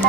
请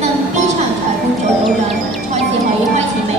问 b 场裁判组组长赛事可以开始未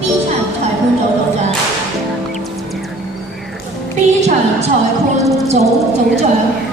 b 场裁判组组长 b 场裁判组组长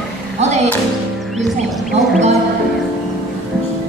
我哋完成，好唔该。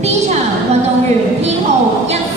B 场运动员编号一。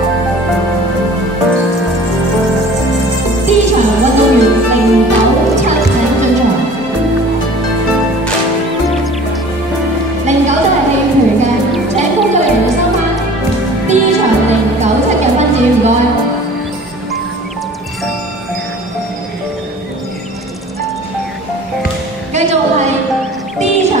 繼續係 D 場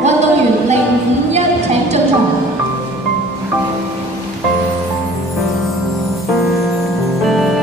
運動員零五一請進場。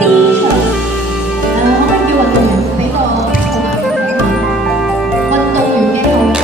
D 場誒，可以叫運動員，俾個號碼。運動員嘅號碼。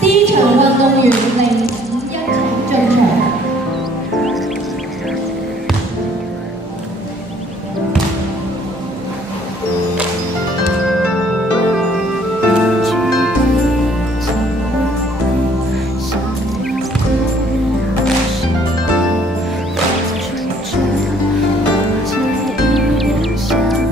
！D 場運動員零。